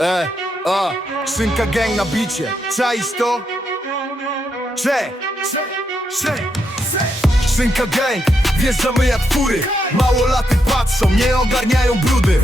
E, a, szynka gang na bicie. Czaisz to? Cze, cze, cze. Szynka gang, wjeżdżamy jak fury. Mało laty patrzą, nie ogarniają brudy.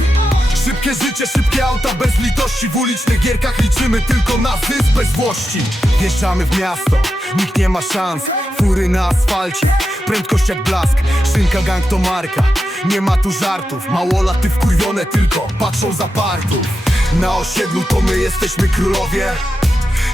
Szybkie życie, szybkie auta bez litości. W ulicznych gierkach liczymy tylko na zysk bez złości Wjeżdżamy w miasto, nikt nie ma szans. Fury na asfalcie, prędkość jak blask. Szynka gang to marka, nie ma tu żartów. Małolaty wkurwione tylko, patrzą za partów Na osiedlu to my jesteśmy królowie.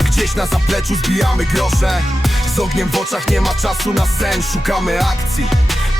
Gdzieś na zapleczu zbijamy grosze. Z ogniem w oczach nie ma czasu na sen Szukamy akcji.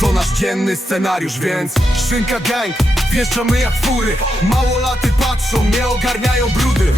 To nasz dzienny scenariusz, więc Szynka gang, wjeżdżamy jak fury. Mało laty patrzą, nie ogarniają brudy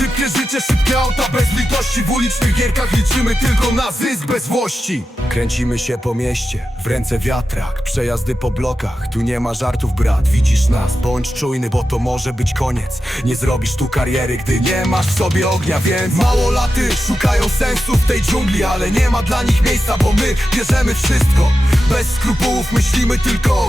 Szybkie życie, szybkie auta bez litości. W ulicznych gierkach liczymy tylko na zysk bez złości. Kręcimy się po mieście, w ręce wiatrak. Przejazdy po blokach, tu nie ma żartów brat. Widzisz nas, bądź czujny, bo to może być koniec. Nie zrobisz tu kariery, gdy nie masz w sobie ognia Więc mało laty szukają sensu w tej dżungli Ale nie ma dla nich miejsca, bo my bierzemy wszystko. Bez skrupułów myślimy tylko o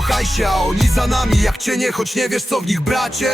hajsie A oni za nami. Jak cienie, choć nie wiesz co w nich bracie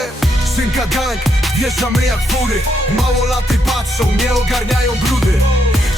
Szynka gang, wjeżdżamy jak fury. Mało laty patrzą, nie ogarniają brudy.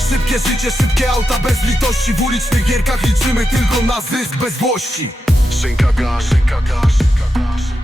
Szybkie życie, szybkie auta bez litości. W ulicznych gierkach liczymy tylko na zysk bez złości. Szynka gasz, szynka gasz,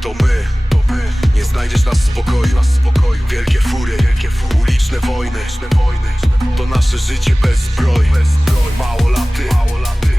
to my, to my. Nie znajdziesz nas w spokoju, nas w spokoju. Wielkie fury, wielkie fury. Uliczne wojny, uliczne wojny. To nasze życie bez zbroi, bez zbroi. Mało laty, mało laty.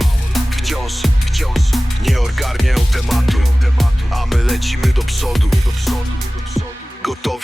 Wciąż, wciąż Nie ogarniają tematu,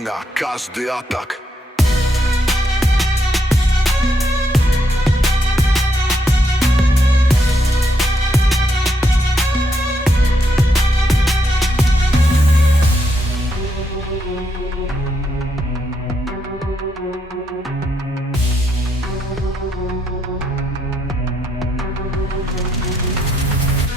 na każdy atak